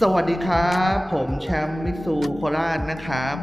สวัสดีครับ ผมแชมป์มิซูโคราชนะครับ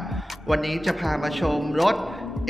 วันนี้จะพามาชมรถ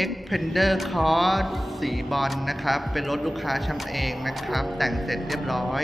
Xpander Cross สีบอลนะครับ เป็นรถลูกค้าชมป์เองนะครับ แต่งเสร็จเรียบร้อย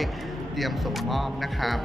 เตรียมส่งมอบนะครับ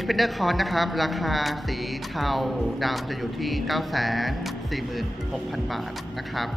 Xpander Cross นะครับ ราคาสีเทาดำจะอยู่ที่ 946,000 บาทนะครับ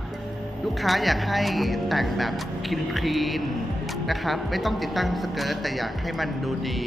ลูกค้าอยากให้แต่งแบบคินคลีนๆนะครับ ไม่ต้องติดตั้งสเกิร์ตแต่อยากให้มันดูดี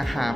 นะครับ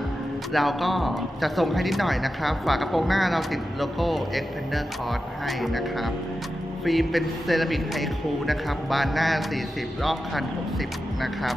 เราก็จะส่งให้นิดหน่อยนะครับ ฝากระโปรงหน้าเราติดโลโก้ Expander Cross ให้นะครับ ฟิล์มเป็นเซรามิกไฮคูนะครับ บานหน้า 40 รอบคัน 60 นะครับ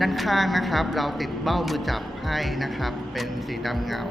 ด้านข้างนะครับ เราติดเบ้ามือจับให้นะครับ เป็นสีดำเงา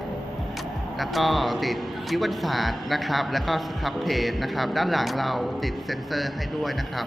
แล้วก็ติดคิ้วกันศาสตร์นะครับ แล้วก็สครับเพจนะครับ ด้านหลังเราติดเซ็นเซอร์ให้ด้วยนะครับ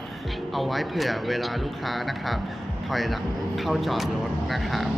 เอาไว้เผื่อเวลาลูกค้านะครับ ถอยหลังเข้าจอดรถนะครับ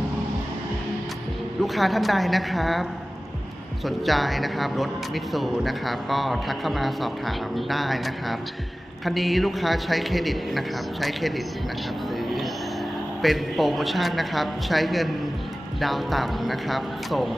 ลูกค้าท่านใดนะครับ สนใจนะครับรถมิตซูนะครับ ก็ทักเข้ามาสอบถามได้นะครับคันนี้ลูกค้าใช้เครดิตนะครับ ใช้เครดิตนะครับซื้อเป็นโปรโมชั่นนะครับ ใช้เงินดาวต่ำนะครับ ส่ง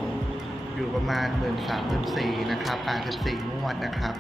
อยู่ประมาณ 1 3 0 0 0 4นะครับ84งวดนะครับ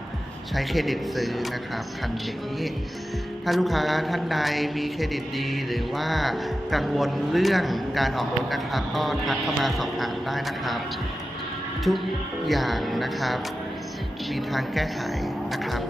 ใช้เครดิตซื้อนะครับคันนี้ ถ้าลูกค้าท่านใดมีเครดิตดีหรือว่ากังวลเรื่องการออกรถนะครับ ก็ทักเข้ามาสอบถามได้นะครับ ทุกอย่างนะครับ มีทางแก้ไขนะครับ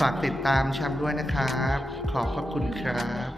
ฝากติดตามชมด้วยนะครับ ขอบพระคุณครับ